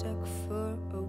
stuck for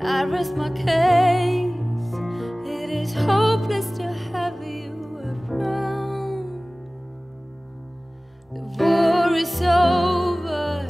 I rest my case. It is hopeless to have you around. The war is over.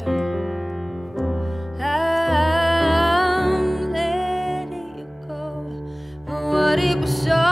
I'm letting you go. But what it was all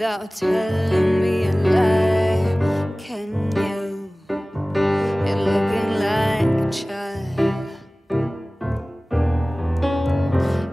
without telling me a lie. Can you? You're looking like a child.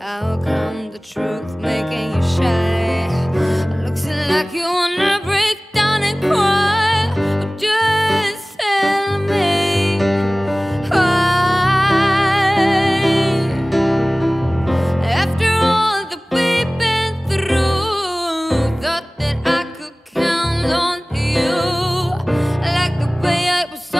How come the truth making you shy?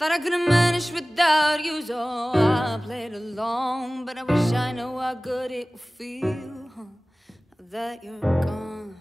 Thought I could have managed without you, so I played along. But I wish I knew how good it would feel huh, that you're gone.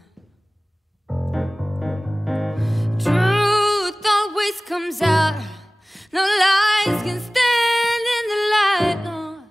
Truth always comes out, no lies can stand in the light. No.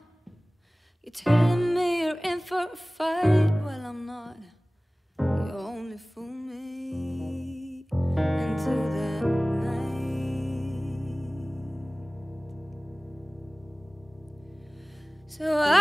You're telling me you're in for a fight, well, I'm not. You only fool me So I